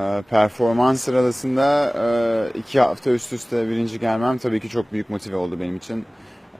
Ee, Performans sırasında e, iki hafta üst üste birinci gelmem tabii ki çok büyük motive oldu benim için.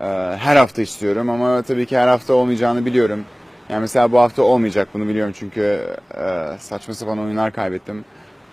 Ee, Her hafta istiyorum ama tabii ki her hafta olmayacağını biliyorum. Yani mesela bu hafta olmayacak bunu biliyorum çünkü e, saçma sapan oyunlar kaybettim.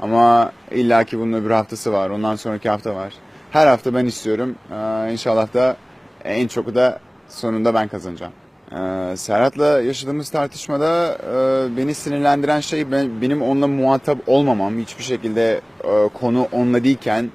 Ama illaki bunun öbür haftası var, ondan sonraki hafta var. Her hafta ben istiyorum. Ee, İnşallah da en çok da sonunda ben kazanacağım. Ee, Serhat'la yaşadığımız tartışmada e, beni sinirlendiren şey ben, benim onunla muhatap olmamam. Hiçbir şekilde e, konu onunla değilken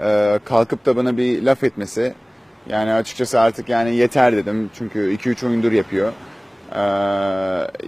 e, kalkıp da bana bir laf etmesi. Yani açıkçası artık yani yeter dedim. Çünkü 2-3 oyundur yapıyor. Ee,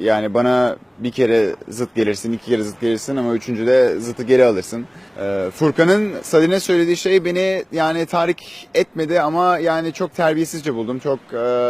yani bana bir kere zıt gelirsin, iki kere zıt gelirsin ama üçüncüde zıtı geri alırsın. Ee, Furkan'ın Sadine söylediği şey beni yani tahrik etmedi ama yani çok terbiyesizce buldum. Çok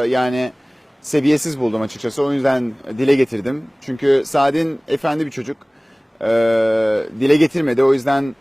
yani seviyesiz buldum açıkçası. O yüzden dile getirdim. Çünkü Sadin efendi bir çocuk. Ee, dile getirmedi. O yüzden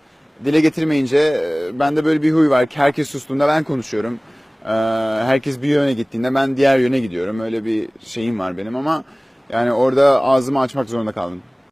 dile getirmeyince e, bende böyle bir huy var. Herkes sustuğunda ben konuşuyorum. Ee, herkes bir yöne gittiğinde ben diğer yöne gidiyorum. Öyle bir şeyim var benim ama yani orada ağzımı açmak zorunda kaldım.